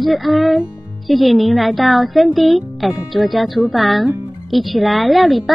日安，谢谢您来到 Sandy at 作家厨房，一起来料理吧。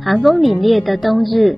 寒风凛冽的冬日，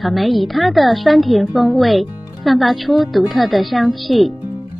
草莓以它的酸甜风味，散发出独特的香气，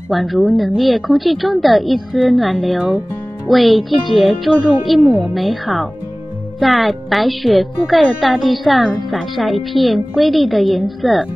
宛如冷冽空气中的一丝暖流，为季节注入一抹美好，在白雪覆盖的大地上洒下一片瑰丽的颜色。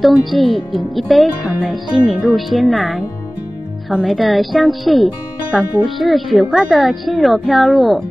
冬季饮一杯草莓西米露鲜奶。草莓的香气仿佛是雪花的轻柔飘落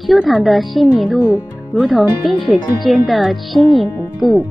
，Q 弹的西米露如同冰雪之间的轻盈舞步，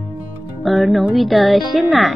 而浓郁的鲜奶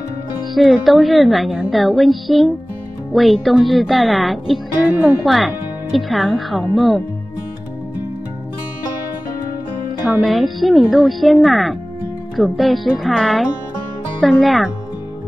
是冬日暖阳的温馨，为冬日带来一丝梦幻，一场好梦。草莓西米露鲜奶准备食材分量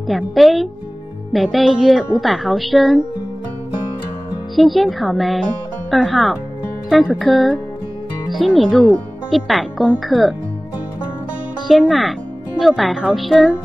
两杯。每杯约五百毫升，新鲜草莓二号三十颗，西米露一百公克，鲜奶六百毫升，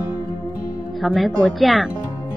草莓果酱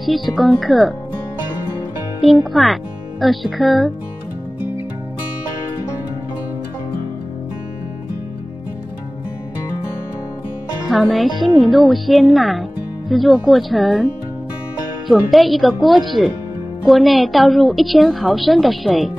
七十公克，冰块二十颗。草莓西米露鲜奶制作过程。准备一个锅子，锅内倒入一千毫升的水，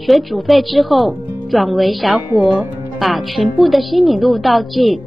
水煮沸之后转为小火，把全部的西米露倒进，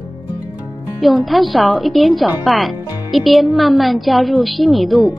用汤勺一边搅拌一边慢慢加入西米露。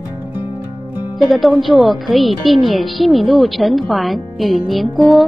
这个动作可以避免西米露成团与粘锅。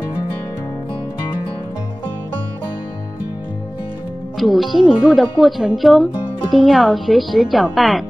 煮西米露的过程中。定要随时搅拌。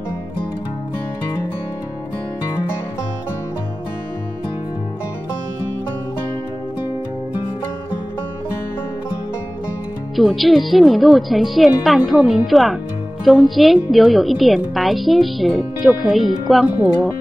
煮至西米露呈现半透明状，中间留有一点白心时，就可以关火。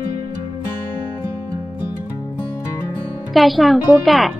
盖上锅盖，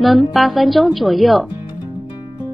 焖八分钟左右。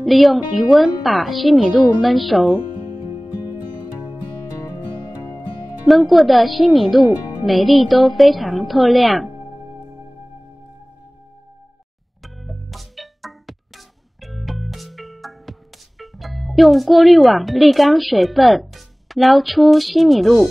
利用余温把西米露焖熟。焖过的西米露，每粒都非常透亮。用过滤网沥干水分，捞出西米露。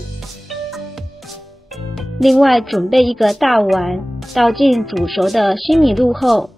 另外准备一个大碗，倒进煮熟的西米露后，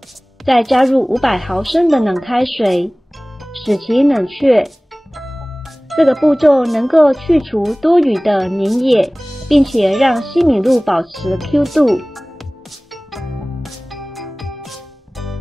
再加入五百毫升的冷开水，使其冷却。这个步骤能够去除多余的粘液，并且让西米露保持 Q 度。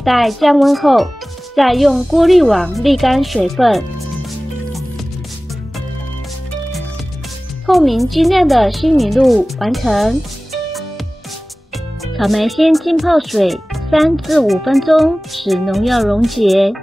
待降温后，再用过滤网沥干水分。透明晶亮的西米露完成。草莓先浸泡水三至五分钟，使农药溶解。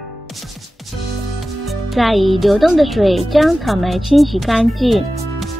再以流动的水将草莓清洗干净，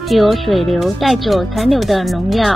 就有水流带走残留的农药。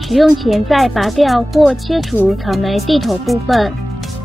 使用前再拔掉或切除草莓蒂头部分，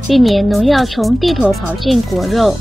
避免农药从蒂头跑进果肉。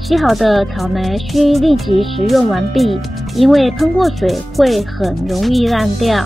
洗好的草莓需立即食用完毕，因为喷过水会很容易烂掉。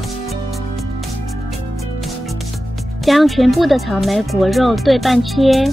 将全部的草莓果肉对半切。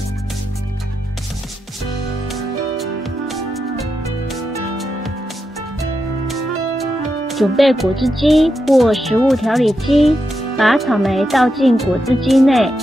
准备果汁机或食物调理机，把草莓倒进果汁机内，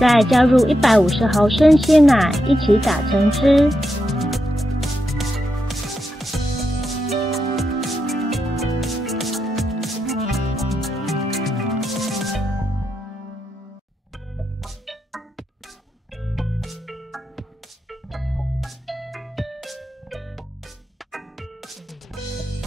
再加入一百五十毫升鲜奶，一起打成汁。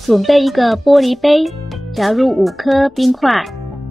准备一个玻璃杯，加入五颗冰块。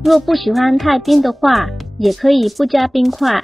若不喜欢太冰的话，也可以不加冰块。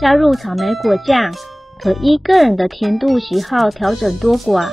加入草莓果酱，可依个人的甜度喜好调整多寡。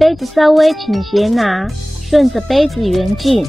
杯子稍微倾斜拿，顺着杯子圆径，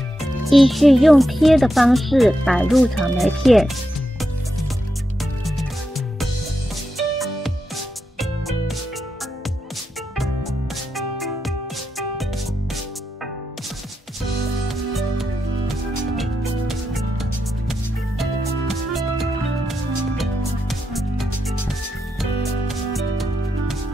依序用贴的方式摆入草莓片。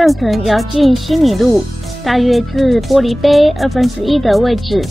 上层摇进西米露，大约至玻璃杯二分之一的位置。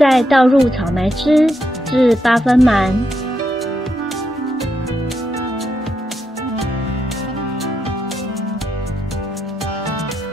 再倒入草莓汁至八分满。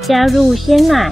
加入鲜奶，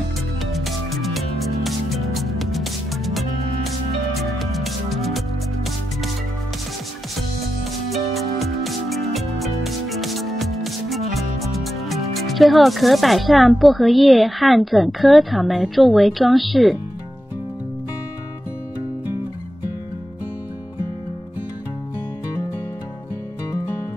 最后可摆上薄荷叶和整颗草莓作为装饰。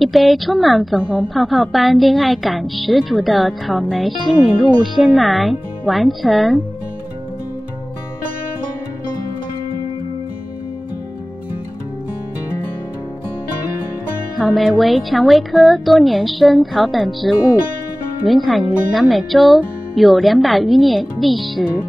一杯充满粉红泡泡般恋爱感十足的草莓西米露鲜奶完成。草莓为蔷薇科多年生草本植物，原产于南美洲，有两百余年历史。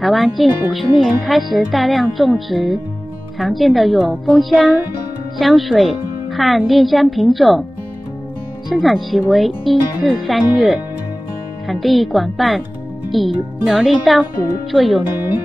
台湾近五十年开始大量种植，常见的有枫香、香水。和恋香品种，生产期为一至三月，产地广泛，以苗栗大湖最有名。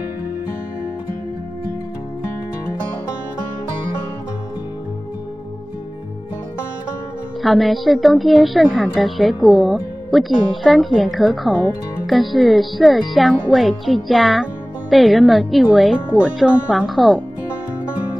草莓是冬天盛产的水果，不仅酸甜可口，更是色香味俱佳，被人们誉为果中皇后。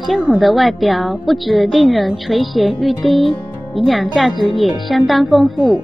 鲜红的外表不止令人垂涎欲滴，营养价值也相当丰富。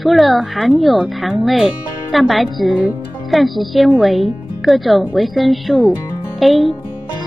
除了含有糖类、蛋白质、膳食纤维、各种维生素 A、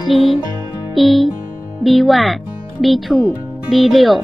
C、E、B1、B2、B6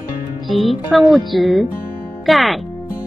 及矿物质钙、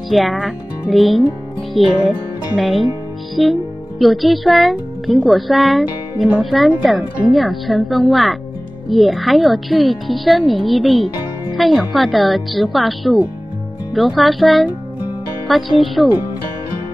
钾、磷、铁、镁、锌、有机酸、苹果酸、柠檬酸等营养成分外，也含有具提升免疫力、抗氧化的植化素、鞣花酸、花青素、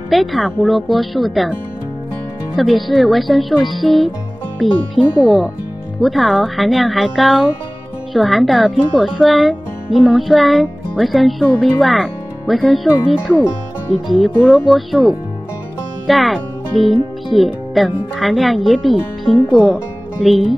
贝塔胡萝卜素等，特别是维生素 C，比苹果、葡萄含量还高。所含的苹果酸、柠檬酸、维生素 B1、维生素 B2 以及胡萝卜素、钙、磷、铁等含量也比苹果、梨。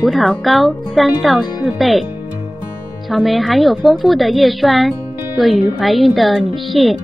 葡萄高三到四倍，草莓含有丰富的叶酸，对于怀孕的女性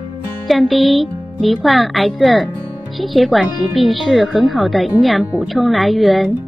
降低罹患癌症、心血管疾病是很好的营养补充来源。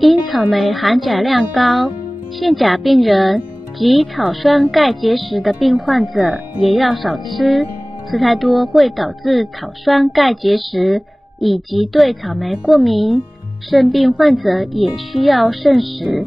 因草莓含钾量高，腺钾病人及草酸钙结石的病患者也要少吃，吃太多会导致草酸钙结石以及对草莓过敏。肾病患者也需要慎食。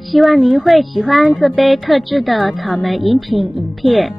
希望您会喜欢这杯特制的草莓饮品影片，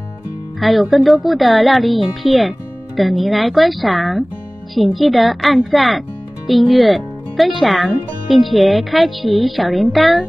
还有更多部的料理影片等您来观赏。请记得按赞、订阅、分享，并且开启小铃铛。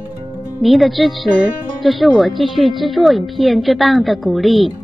您的支持就是我继续制作影片最棒的鼓励。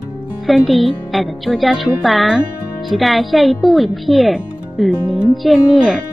Sandy at 作家厨房，期待下一部影片与您见面。